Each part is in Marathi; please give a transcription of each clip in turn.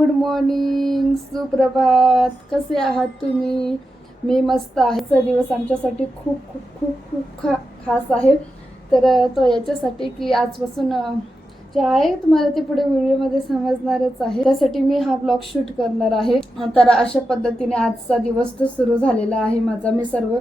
गुड मॉर्निंग सुप्रभात. कसे आहात तुम्ही? मी मस्त आहे. आजचा दिवस आमच्यासाठी खूप खूप खूप खूप खा खास आहे. तर तो याच्यासाठी की आजपासून जे आहे तुम्हाला ते पुढे व्हिडिओमध्ये समजणारच आहे. त्यासाठी मी हा ब्लॉग शूट करणार आहे. तर अशा पद्धतीने आजचा दिवस तो सुरू झालेला आहे माझा. मी सर्व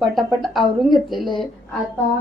पटापट आवरून घेतलेले आहे. आता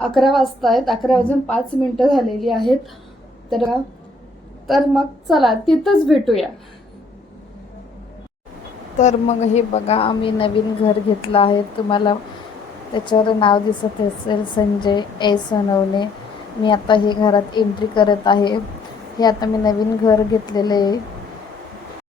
अकरा वाजता आहेत अकरा वाजून पाच मिनटं झालेली आहेत. तर तर मग चला तिथंच भेटूया. तर मग हे बघा आम्ही नवीन घर घेतलं आहे. तुम्हाला त्याच्यावर नाव दिसत असेल संजय ए सोनवणे मी आता हे घरात एंट्री करत आहे. हे आता मी नवीन घर घेतलेलं आहे.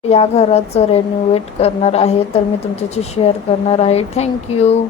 या घराचं रेन्युवेट करणार आहे. तर मी तुमच्याशी शेअर करणार आहे. थँक्यू